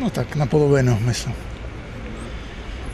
Ну так, наполовину мислю.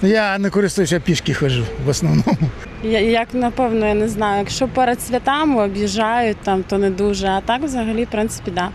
Я не користуюся пішки ходжу в основному. Я- Як напевно, я не знаю. Якщо перед святами об'їжджають там, то не дуже. А так взагалі, в принципі, да.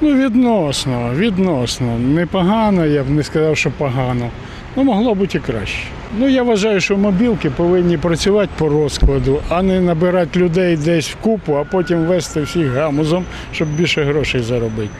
Ну, відносно, відносно. Непогано, я б не сказав, що погано. Ну, могло бути і краще. Ну, я вважаю, що мобілки повинні працювати по розкладу, а не набирати людей десь в купу, а потім вести всіх гамузом, щоб більше грошей заробити.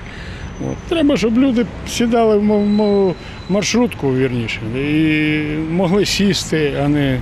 От. Треба, щоб люди сідали в маршрутку, вірніше, і могли сісти, а не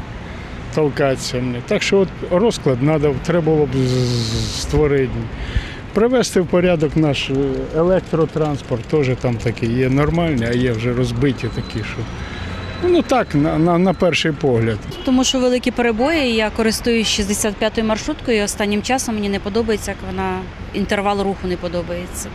толкатися. Так що от розклад треба було б створити. Привести в порядок наш е, електротранспорт, теж там такий є нормальний, а є вже розбиті такі, що. Ну так, на, на, на перший погляд. Тому що великі перебої. Я користуюсь 65-ю маршруткою. і Останнім часом мені не подобається, як вона інтервал руху не подобається.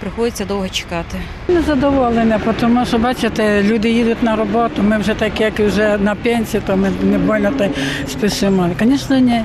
Приходиться довго чекати. Незадоволена, тому що бачите, люди їдуть на роботу. Ми вже так, як вже на пенсії, то ми не больно так спішимо. Звісно, ні.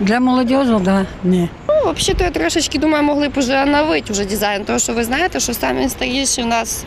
Для молодіжі, да, ні. Ну, взагалі, я трошечки думаю, могли б уже оновити вже дизайн, тому що ви знаєте, що самі старіші у нас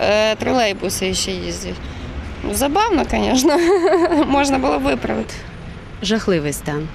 е, тролейбуси ще їздять. Ну, забавно, звісно, можна було виправити. жахливий стан.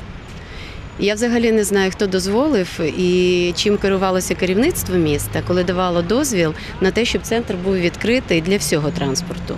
Я взагалі не знаю, хто дозволив і чим керувалося керівництво міста, коли давало дозвіл на те, щоб центр був відкритий для всього транспорту.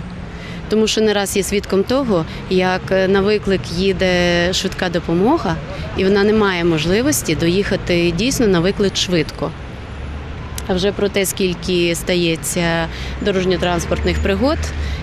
Тому що не раз є свідком того, як на виклик їде швидка допомога, і вона не має можливості доїхати дійсно на виклик швидко. А вже про те, скільки стається дорожньо-транспортних пригод,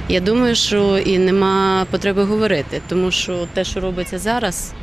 я думаю, що і нема потреби говорити, тому що те, що робиться зараз,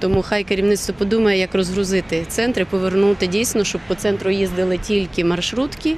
тому хай керівництво подумає, як розгрузити центр і повернути дійсно, щоб по центру їздили тільки маршрутки,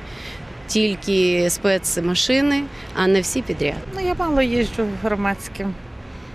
тільки спецмашини, а не всі підряд. Ну, я мало їжджу громадським.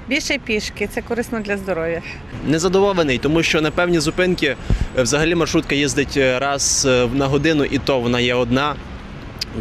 Більше пішки, це корисно для здоров'я. Незадоволений, тому що на певні зупинки е, взагалі маршрутка їздить е, раз е, на годину, і то вона є одна.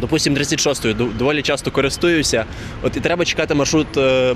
Допустим, 36-ю доволі часто користуюся. От і треба чекати маршрут,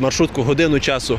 маршрутку годину часу,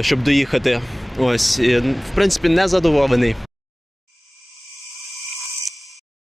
щоб доїхати. Ось, в принципі, не задоволений.